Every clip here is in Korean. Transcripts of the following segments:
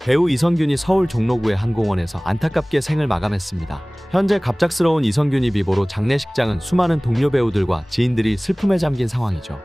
배우 이성균이 서울 종로구의 한 공원에서 안타깝게 생을 마감했습니다. 현재 갑작스러운 이성균이 비보로 장례식장은 수많은 동료 배우들과 지인들이 슬픔에 잠긴 상황이죠.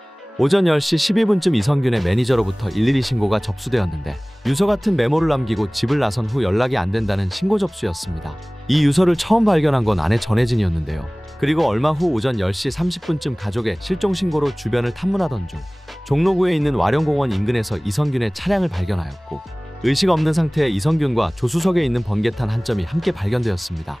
오전 10시 12분쯤 이성균의 매니저로부터 112 신고가 접수되었는데 유서 같은 메모를 남기고 집을 나선 후 연락이 안 된다는 신고 접수였습니다. 이 유서를 처음 발견한 건 아내 전혜진이었는데요. 그리고 얼마 후 오전 10시 30분쯤 가족의 실종 신고로 주변을 탐문하던 중 종로구에 있는 와룡공원 인근에서 이성균의 차량을 발견하였고 의식 없는 상태의 이성균과 조수석에 있는 번개탄 한 점이 함께 발견되었습니다.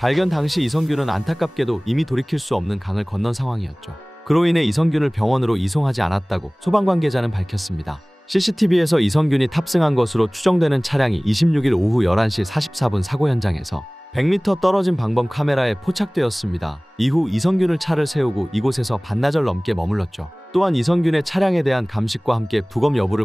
발견 당시 이성균은 안타깝게도 이미 돌이킬 수 없는 강을 건넌 상황이었죠. 그로 인해 이성균을 병원으로 이송하지 않았다고 소방 관계자는 밝혔습니다. CCTV에서 이성균이 탑승한 것으로 추정되는 차량이 26일 오후 11시 44분 사고 현장에서 100m 떨어진 방범 카메라에 포착되었습니다. 이후 이성균을 차를 세우고 이곳에서 반나절 넘게 머물렀죠. 또한 이성균의 차량에 대한 감식과 함께 부검 여부를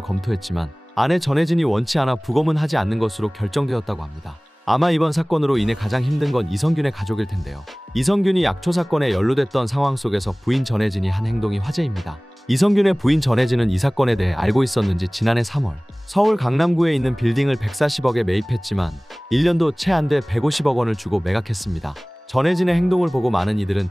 검토했지만 아내 전혜진이 원치 않아 부검은 하지 않는 것으로 결정되었다고 합니다. 아마 이번 사건으로 인해 가장 힘든 건 이성균의 가족일 텐데요. 이성균이 약초 사건에 연루됐던 상황 속에서 부인 전혜진이 한 행동이 화제입니다. 이성균의 부인 전혜진은 이 사건에 대해 알고 있었는지 지난해 3월 서울 강남구에 있는 빌딩을 140억에 매입했지만 1년도 채 안 돼 150억 원을 주고 매각했습니다. 전혜진의 행동을 보고 많은 이들은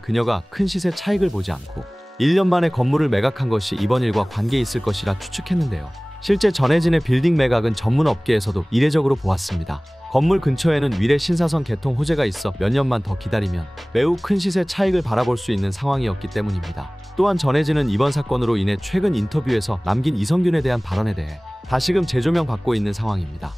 그녀가 큰 시세 차익을 보지 않고 1년 만에 건물을 매각한 것이 이번 일과 관계 있을 것이라 추측했는데요. 실제 전해진의 빌딩 매각은 전문 업계에서도 이례적으로 보았습니다. 건물 근처에는 위례 신사선 개통 호재가 있어 몇 년만 더 기다리면 매우 큰 시세 차익을 바라볼 수 있는 상황이었기 때문입니다. 또한 전해진은 이번 사건으로 인해 최근 인터뷰에서 남긴 이성균에 대한 발언에 대해 다시금 재조명 받고 있는 상황입니다.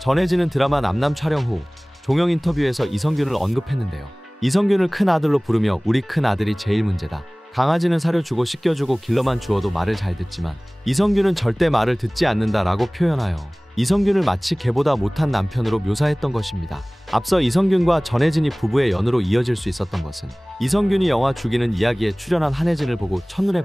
전해진은 드라마 남남 촬영 후 종영 인터뷰에서 이성균을 언급했는데요. 이성균을 큰 아들로 부르며 우리 큰 아들이 제일 문제다. 강아지는 사료 주고 씻겨주고 길러만 주어도 말을 잘 듣지만 이성균은 절대 말을 듣지 않는다라고 표현하여 이성균을 마치 개보다 못한 남편으로 묘사했던 것입니다. 앞서 이성균과 전혜진이 부부의 연으로 이어질 수 있었던 것은 이성균이 영화 죽이는 이야기에 출연한 한혜진을 보고 첫눈에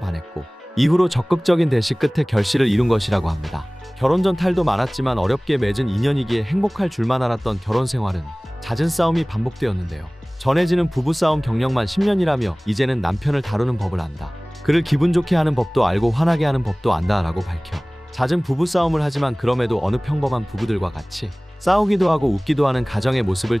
반했고 이후로 적극적인 대시 끝에 결실을 이룬 것이라고 합니다. 결혼 전 탈도 많았지만 어렵게 맺은 인연이기에 행복할 줄만 알았던 결혼 생활은 잦은 싸움이 반복되었는데요. 전해지는 부부싸움 경력만 10년이라며 이제는 남편을 다루는 법을 안다. 그를 기분 좋게 하는 법도 알고 화나게 하는 법도 안다라고 밝혀 잦은 부부싸움을 하지만 그럼에도 어느 평범한 부부들과 같이 싸우기도 하고 웃기도 하는 가정의 모습을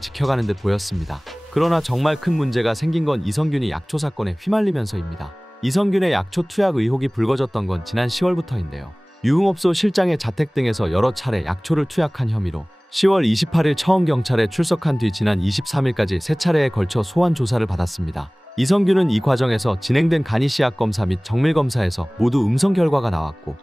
지켜가는 듯 보였습니다. 그러나 정말 큰 문제가 생긴 건 이성균이 약초 사건에 휘말리면서입니다. 이성균의 약초 투약 의혹이 불거졌던 건 지난 10월부터인데요. 유흥업소 실장의 자택 등에서 여러 차례 약초를 투약한 혐의로 10월 28일 처음 경찰에 출석한 뒤 지난 23일까지 세 차례에 걸쳐 소환 조사를 받았습니다. 이성균은 이 과정에서 진행된 간이시약 검사 및 정밀 검사에서 모두 음성 결과가 나왔고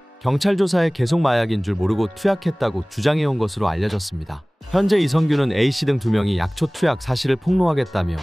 경찰 조사에 계속 마약인 줄 모르고 투약했다고 주장해온 것으로 알려졌습니다. 현재 이성균은 A씨 등 두 명이 약초 투약 사실을 폭로하겠다며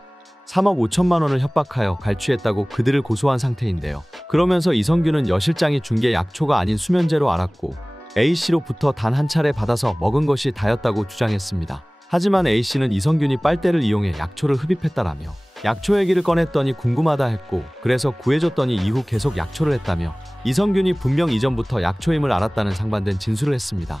3억 5천만 원을 협박하여 갈취했다고 그들을 고소한 상태인데요. 그러면서 이성균은 여 실장이 준게 약초가 아닌 수면제로 알았고 A씨로부터 단 한 차례 받아서 먹은 것이 다였다고 주장했습니다. 하지만 A씨는 이성균이 빨대를 이용해 약초를 흡입했다라며 약초 얘기를 꺼냈더니 궁금하다 했고 그래서 구해줬더니 이후 계속 약초를 했다며 이성균이 분명 이전부터 약초임을 알았다는 상반된 진술을 했습니다.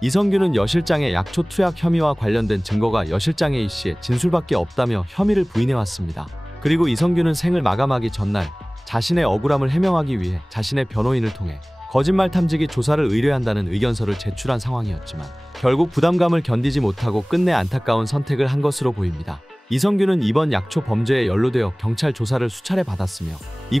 이성균은 여 실장의 약초 투약 혐의와 관련된 증거가 여 실장 A씨의 진술밖에 없다며 혐의를 부인해왔습니다. 그리고 이성균은 생을 마감하기 전날 자신의 억울함을 해명하기 위해 자신의 변호인을 통해 거짓말 탐지기 조사를 의뢰한다는 의견서를 제출한 상황이었지만 결국 부담감을 견디지 못하고 끝내 안타까운 선택을 한 것으로 보입니다. 이성균은 이번 약초 범죄에 연루되어 경찰 조사를 수차례 받았으며 이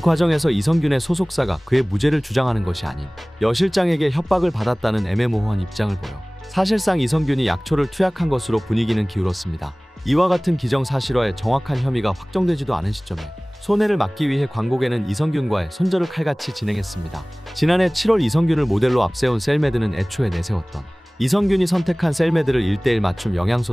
과정에서 이성균의 소속사가 그의 무죄를 주장하는 것이 아닌 여 실장에게 협박을 받았다는 애매모호한 입장을 보여 사실상 이성균이 약초를 투약한 것으로 분위기는 기울었습니다. 이와 같은 기정사실화에 정확한 혐의가 확정되지도 않은 시점에 손해를 막기 위해 광고계는 이성균과의 손절을 칼같이 진행했습니다. 지난해 7월 이성균을 모델로 앞세운 셀메드는 애초에 내세웠던 이성균이 선택한 셀메드를 1대1 맞춤 영양소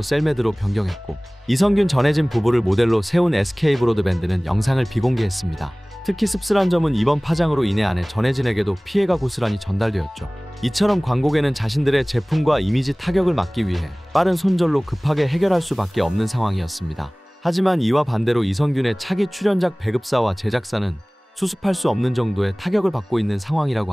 셀메드로 변경했고 이선균 전혜진 부부를 모델로 세운 SK 브로드밴드는 영상을 비공개했습니다. 특히 씁쓸한 점은 이번 파장으로 인해 아내 전혜진에게도 피해가 고스란히 전달되었죠. 이처럼 광고계는 자신들의 제품과 이미지 타격을 막기 위해 빠른 손절로 급하게 해결할 수밖에 없는 상황이었습니다. 하지만 이와 반대로 이선균의 차기 출연작 배급사와 제작사는 수습할 수 없는 정도의 타격을 받고 있는 상황이라고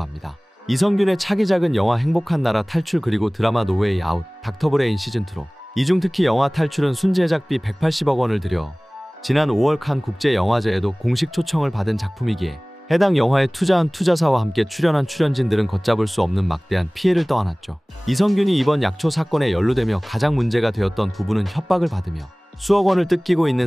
합니다. 이선균의 차기작은 영화 행복한 나라 탈출 그리고 드라마 노웨이 아웃, 닥터브레인 시즌2로 이중 특히 영화 탈출은 순제작비 180억 원을 들여 지난 5월 칸 국제영화제에도 공식 초청을 받은 작품이기에 해당 영화에 투자한 투자사와 함께 출연한 출연진들은 걷잡을 수 없는 막대한 피해를 떠안았죠. 이성균이 이번 약초 사건에 연루되며 가장 문제가 되었던 부분은 협박을 받으며 수억 원을 뜯기고 있는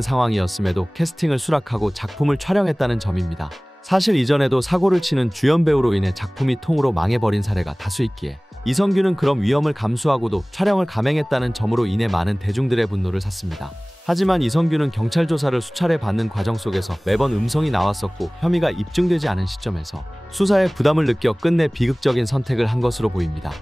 상황이었음에도 캐스팅을 수락하고 작품을 촬영했다는 점입니다. 사실 이전에도 사고를 치는 주연 배우로 인해 작품이 통으로 망해버린 사례가 다수 있기에 이성균은 그런 위험을 감수하고도 촬영을 감행했다는 점으로 인해 많은 대중들의 분노를 샀습니다. 하지만 이성균은 경찰 조사를 수차례 받는 과정 속에서 매번 음성이 나왔었고 혐의가 입증되지 않은 시점에서 수사에 부담을 느껴 끝내 비극적인 선택을 한 것으로 보입니다.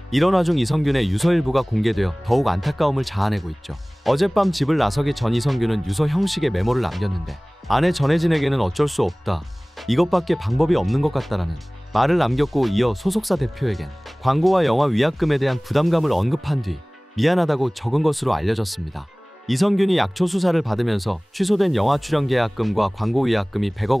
이런 와중 이성균의 유서 일부가 공개되어 더욱 안타까움을 자아내고 있죠. 어젯밤 집을 나서기 전 이성균은 유서 형식의 메모를 남겼는데 아내 전혜진에게는 어쩔 수 없다. 이것밖에 방법이 없는 것 같다라는 말을 남겼고 이어 소속사 대표에겐 광고와 영화 위약금에 대한 부담감을 언급한 뒤 미안하다고 적은 것으로 알려졌습니다. 이성균이 약초 수사를 받으면서 취소된 영화 출연 계약금과 광고 위약금이 100억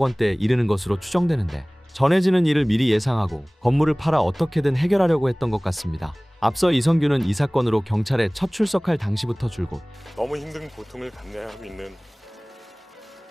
원대에 이르는 것으로 추정되는데 전해지는 이를 미리 예상하고 건물을 팔아 어떻게든 해결하려고 했던 것 같습니다. 앞서 이성균은 이 사건으로 경찰에 첫 출석할 당시부터 줄곧 너무 힘든 고통을 감내하고 있는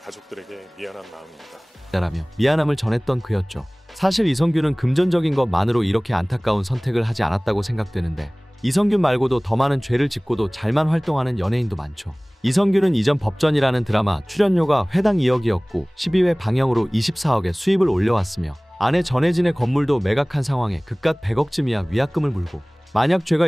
가족들에게 미안한 마음입니다. 라며 미안함을 전했던 그였죠. 사실 이성균은 금전적인 것만으로 이렇게 안타까운 선택을 하지 않았다고 생각되는데 이성균 말고도 더 많은 죄를 짓고도 잘만 활동하는 연예인도 많죠. 이성균은 이전 법전이라는 드라마 출연료가 회당 2억이었고 12회 방영으로 24억의 수입을 올려왔으며 아내 전혜진의 건물도 매각한 상황에 그깟 100억쯤이야 위약금을 물고 만약 죄가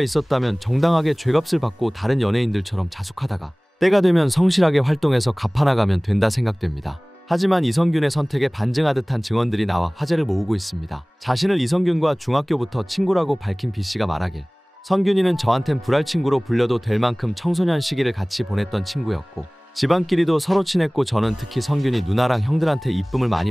있었다면 정당하게 죄값을 받고 다른 연예인들처럼 자숙하다가 때가 되면 성실하게 활동해서 갚아나가면 된다 생각됩니다. 하지만 이성균의 선택에 반증하듯한 증언들이 나와 화제를 모으고 있습니다. 자신을 이성균과 중학교부터 친구라고 밝힌 B씨가 말하길 성균이는 저한텐 불알 친구로 불려도 될 만큼 청소년 시기를 같이 보냈던 친구였고 집안끼리도 서로 친했고 저는 특히 성균이 누나랑 형들한테 이쁨을 많이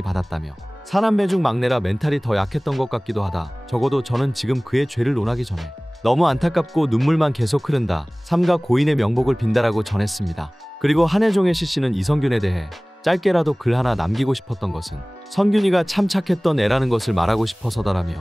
받았다며 사남매 중 막내라 멘탈이 더 약했던 것 같기도 하다. 적어도 저는 지금 그의 죄를 논하기 전에 너무 안타깝고 눈물만 계속 흐른다. 삼가 고인의 명복을 빈다라고 전했습니다. 그리고 한혜종의 씨씨는 이성균에 대해 짧게라도 글 하나 남기고 싶었던 것은 성균이가 참 착했던 애라는 것을 말하고 싶어서다라며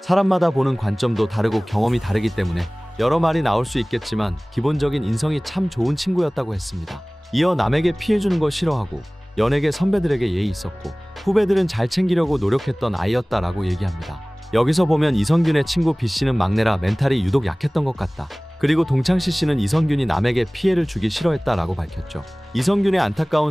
사람마다 보는 관점도 다르고 경험이 다르기 때문에 여러 말이 나올 수 있겠지만 기본적인 인성이 참 좋은 친구였다고 했습니다. 이어 남에게 피해주는 거 싫어하고 연예계 선배들에게 예의 있었고 후배들은 잘 챙기려고 노력했던 아이였다라고 얘기합니다. 여기서 보면 이성균의 친구 B씨는 막내라 멘탈이 유독 약했던 것 같다. 그리고 동창 씨 씨는 이성균이 남에게 피해를 주기 싫어했다라고 밝혔죠. 이성균의 안타까운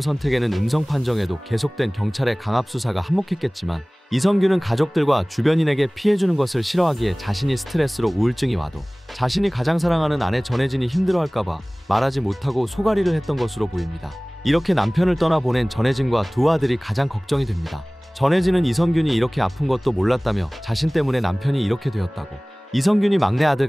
선택에는 음성 판정에도 계속된 경찰의 강압 수사가 한몫했겠지만 이성균은 가족들과 주변인에게 피해주는 것을 싫어하기에 자신이 스트레스로 우울증이 와도 자신이 가장 사랑하는 아내 전혜진이 힘들어할까봐 말하지 못하고 소가리를 했던 것으로 보입니다. 이렇게 남편을 떠나보낸 전혜진과 두 아들이 가장 걱정이 됩니다. 전혜진은 이성균이 이렇게 아픈 것도 몰랐다며 자신 때문에 남편이 이렇게 되었다고 이성균이 막내 아들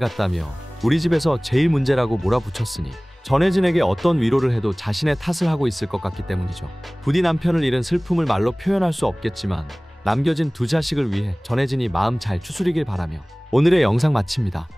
같다며 우리 집에서 제일 문제라고 몰아붙였으니 전혜진에게 어떤 위로를 해도 자신의 탓을 하고 있을 것 같기 때문이죠. 부디 남편을 잃은 슬픔을 말로 표현할 수 없겠지만 남겨진 두 자식을 위해 전혜진이 마음 잘 추스리길 바라며 오늘의 영상 마칩니다.